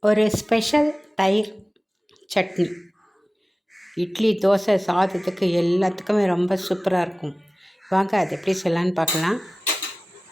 ஒரு ஸ்பெஷல் தயிர் சட்னி. இட்லி தோசை சாதத்துக்கு எல்லாத்துக்குமே ரொம்ப சூப்பராக இருக்கும். வாங்க அது எப்படி செய்யலான்னு பார்க்கலாம்.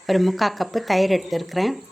ஒரு முக்கால் கப்பு தயிர் எடுத்துருக்குறேன்.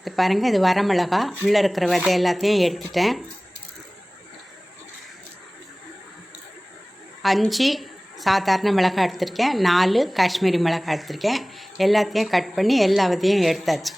இது பாருங்கள் இது வரமிளகா. உள்ளே இருக்கிற விதை எல்லாத்தையும் எடுத்துட்டேன். அஞ்சு சாதாரண மிளகாய் எடுத்திருக்கேன். நாலு காஷ்மீரி மிளகாய் எடுத்திருக்கேன். எல்லாத்தையும் கட் பண்ணி எல்லா விதையும் எடுத்தாச்சு.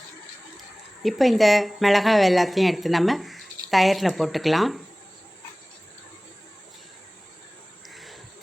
இப்போ இந்த மிளகாய் எல்லாத்தையும் எடுத்து நம்ம தயிரில் போட்டுக்கலாம்.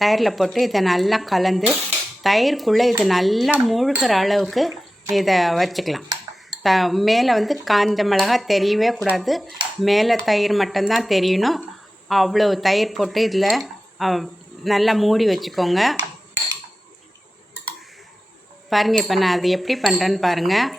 தயிரில் போட்டு இதை நல்லா கலந்து தயிர்க்குள்ளே இது நல்லா முழுகிற அளவுக்கு இதை வச்சுக்கலாம். த மேலே வந்து காஞ்ச மிளகாய் தெரியவே கூடாது. மேலே தயிர் மட்டும்தான் தெரியணும். அவ்வளோ தயிர் போட்டு இதில் நல்லா மூடி வச்சுக்கோங்க. பாருங்கள் இப்போ நான் அது எப்படி பண்ணுறேன்னு பாருங்கள்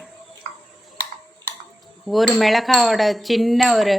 ஒரு மிளகாவோட சின்ன ஒரு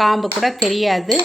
காம்பு கூட தெரியாது.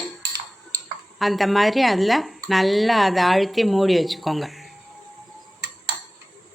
அந்த மாதிரி அதில் நல்லா அதை அழுத்தி மூடி வச்சுக்கோங்க.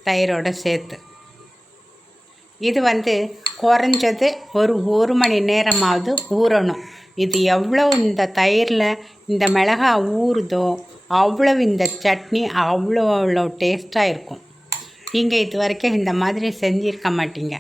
தயிரோட சேர்த்து. இது வந்து குறைஞ்சது ஒரு ஒரு மணி நேரமாவது ஊறணும். இது எவ்வளோ இந்த தயிரில் இந்த மிளகா ஊறுதோ அவ்வளோ இந்த சட்னி அவ்வளோ அவ்வளோ டேஸ்ட்டாக இருக்கும். நீங்கள் இது வரைக்கும் இந்த மாதிரி செஞ்சுருக்க மாட்டீங்க.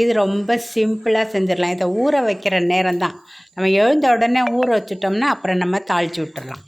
இது ரொம்ப சிம்பிளாக செஞ்சிடலாம். இதை ஊற வைக்கிற நேரம் தான் நம்ம எழுந்த உடனே ஊற வச்சுட்டோம்னா அப்புறம் நம்ம தாளித்து விட்டுடலாம்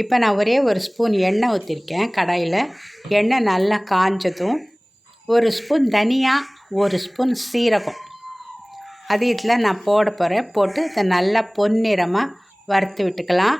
இப்போ நான் ஒரே ஒரு ஸ்பூன் எண்ணெய் ஊற்றிருக்கேன் கடாயில் எண்ணெய் நல்லா காஞ்சதும் ஒரு ஸ்பூன் தனியா ஒரு ஸ்பூன் சீரகம். அது இதில் நான் போட போகிறேன் போட்டு இதை நல்லா பொன்னிறமாக வறுத்து விட்டுக்கலாம்.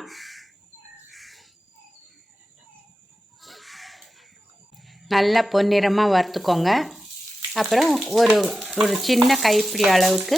நல்லா பொன்னிறமாக வறுத்துக்கோங்க. அப்புறம் ஒரு ஒரு சின்ன கைப்பிடி அளவுக்கு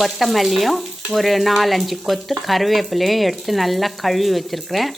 கொத்தமல்லியும் ஒரு நாலஞ்சு கொத்து கருவேப்பிலையும் எடுத்து நல்லா கழுவி வச்சுருக்குறேன்.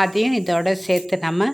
அதையும் இதோட சேர்த்து நம்ம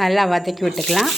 நல்லா வதக்கி விட்டுக்கலாம்.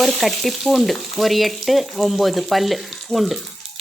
ஒரு கட்டி பூண்டு ஒரு எட்டு ஒம்பது பல் பூண்டு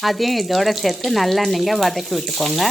அதையும் இதோட சேர்த்து நல்லா நீங்கள் வதக்கி விட்டுக்கோங்க.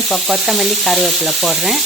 இப்போ கொத்தமல்லி கருவேப்பிலை போடுறேன்.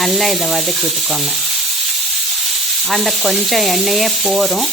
நல்லா இதை வதக்கி விட்டுக்கோங்க. அந்த கொஞ்சம் எண்ணெயே போகிறோம்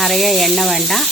நிறைய எண்ணெய் வேண்டாம்.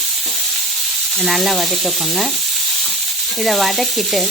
நல்லா வதக்கிக்கோங்க. இதை வதக்கிட்டு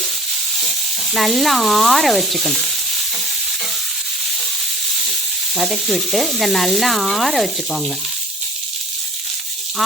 நல்லா ஆற வச்சுக்கணும். வதக்கி விட்டு இதை நல்லா ஆற வச்சுக்கோங்க.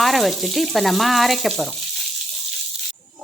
ஆற வச்சுட்டு இப்போ நம்ம அரைக்க போகிறோம்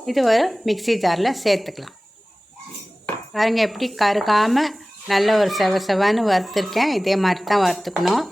இது ஒரு மிக்சி ஜாரில் சேர்த்துக்கலாம். பாருங்கள் எப்படி கருகாமல் நல்ல ஒரு செவ செவன்னு வறுத்துருக்கேன். இதே மாதிரி தான் வறுத்துக்கணும்.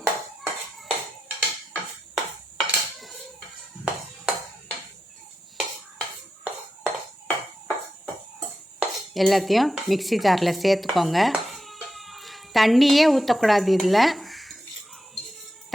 எல்லாத்தையும் மிக்சி ஜாரில் சேர்த்துக்கோங்க. தண்ணியே ஊற்றக்கூடாது இதில்.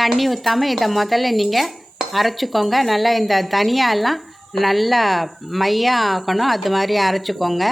தண்ணி ஊற்றாமல் இதை முதல்ல நீங்கள் அரைச்சிக்கோங்க. நல்லா இந்த தனியாலாம் நல்லா மையாக ஆகணும் அது மாதிரி அரைச்சிக்கோங்க.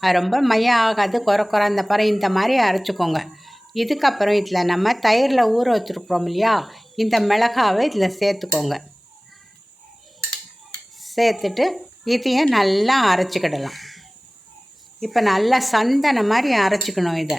அது ரொம்ப மையம் ஆகாது குறை குறை அந்த பறை இந்த மாதிரி அரைச்சிக்கோங்க. இதுக்கப்புறம் இதில் நம்ம தயிரில் ஊற வச்சுருக்குறோம் இல்லையா? இந்த மிளகாவை இதில் சேர்த்துக்கோங்க. சேர்த்துட்டு இதையும் நல்லா அரைச்சிக்கிடலாம். இப்போ நல்லா சந்தன மாதிரி அரைச்சிக்கணும் இதை.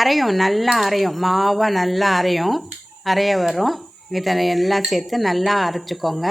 அரையும் நல்லா அரையும். மாவாக நல்லா அரையும். அரைய வரும். இதை எல்லாம் சேர்த்து நல்லா அரைச்சிக்கோங்க.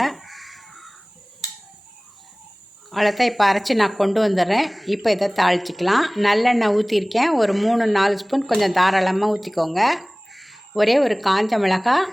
அவ்வளோதான். இப்போ அரைச்சி நான் கொண்டு வந்துடுறேன். இப்போ இதை தாளிச்சிக்கலாம். நல்லெண்ணெய் ஊற்றிருக்கேன் ஒரு மூணு நாலு ஸ்பூன் கொஞ்சம் தாராளமாக ஊற்றிக்கோங்க ஒரே ஒரு காஞ்ச மிளகாய்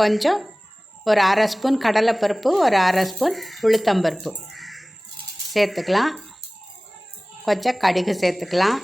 கொஞ்சம் ஒரு அரை ஸ்பூன் கடலைப்பருப்பு ஒரு அரை ஸ்பூன் உளுத்தம்பருப்பு. சேர்த்துக்கலாம். கொஞ்சம் கடுகு சேர்த்துக்கலாம்.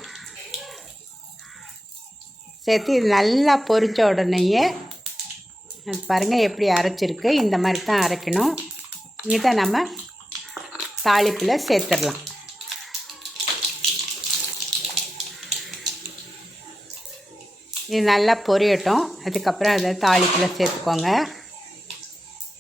சேர்த்து இது நல்லா பொரிஞ்ச உடனேயே பாருங்கள் எப்படி அரைச்சிருக்கு. இந்த மாதிரி தான் அரைக்கணும். இதை நம்ம தாளிப்பில் சேர்த்துடலாம். இது நல்லா பொரியட்டும். அதுக்கப்புறம் அதை தாளிப்பில் சேர்த்துக்கோங்க.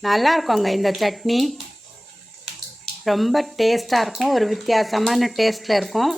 நல்லா இருக்கோங்க இந்த சட்னி. ரொம்ப டேஸ்ட்டாக இருக்கும். ஒரு வித்தியாசமான டேஸ்ட்டில் இருக்கும்.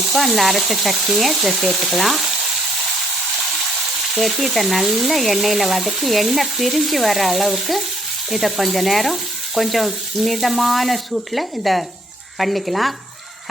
இப்போ அந்த அரைச்ச சட்னியை இதில் சேர்த்துக்கலாம். சேர்த்து இதை நல்ல எண்ணெயில் வதக்கி எண்ணெய் பிரிஞ்சு வர அளவுக்கு இதை கொஞ்சம் நேரம் கொஞ்சம் மிதமான சூட்டில் இதை பண்ணிக்கலாம்.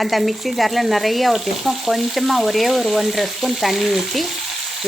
அந்த மிக்ஸி ஜாரில் நிறைய ஊற்றிருக்கோம். கொஞ்சமாக ஒரே ஒரு ஒன்றரை ஸ்பூன் தண்ணி ஊற்றி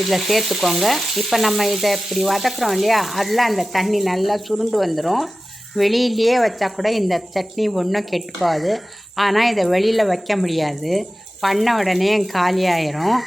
இதில் சேர்த்துக்கோங்க. இப்போ நம்ம இதை இப்படி வதக்குறோம் இல்லையா? அதில் அந்த தண்ணி நல்லா சுருண்டு வந்துடும். வெளியிலேயே வச்சா கூட இந்த சட்னி ஒன்றும் கெட்டுப்போகாது ஆனால் இதை வெளியில் வைக்க முடியாது. பண்ண உடனே காலியாயிரும்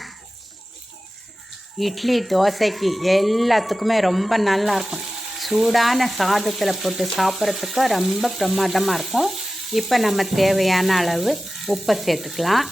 இட்லி தோசைக்கு எல்லாத்துக்குமே ரொம்ப நல்லாயிருக்கும் சூடான சாதத்தில் போட்டு சாப்பிட்றதுக்கு ரொம்ப பிரமாதமாக இருக்கும். இப்போ நம்ம தேவையான அளவு உப்பை சேர்த்துக்கலாம்.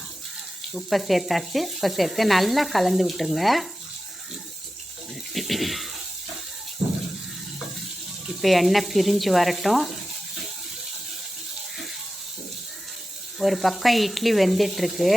உப்பை சேர்த்தாச்சு. உப்பை சேர்த்து நல்லா கலந்து விட்டுருங்க. இப்போ எண்ணெய் பிரிஞ்சு வரட்டும். ஒரு பக்கம் இட்லி வெந்துட்டுருக்கு.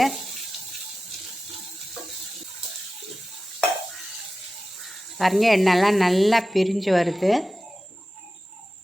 பாருங்கள் எண்ணெய்லாம் நல்லா பிரிஞ்சு வருது.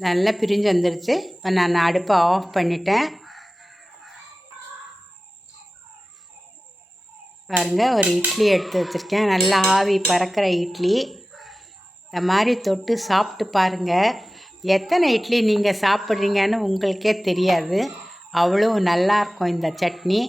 நல்லா பிரிஞ்சு வந்துருச்சு. இப்போ நான் அடுப்பை ஆஃப் பண்ணிட்டேன். பாருங்கள் ஒரு இட்லி எடுத்து வச்சுருக்கேன். நல்லா ஆவி பறக்கிற இட்லி. இந்த மாதிரி தொட்டு சாப்பிட்டு பாருங்கள் எத்தனை இட்லி நீங்கள் சாப்பிட்றீங்கன்னு உங்களுக்கே தெரியாது. அவ்வளோ நல்லாயிருக்கும் இந்த சட்னி.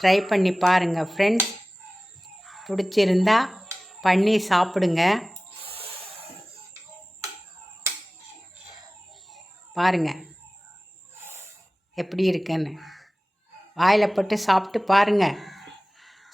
ட்ரை பண்ணி பாருங்கள் ஃப்ரெண்ட்ஸ் பிடிச்சிருந்தா பண்ணி சாப்பிடுங்க. பாருங்கள் எப்படி இருக்குன்னு. வாயில் போட்டு சாப்பிட்டு பாருங்கள்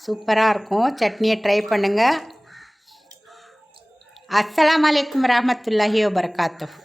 சூப்பராக இருக்கும். சட்னியை ட்ரை பண்ணுங்கள் அஸ்லாம் வலைக்கம் வரஹ்மத்துல்லாஹி வபரகாத்துஹு.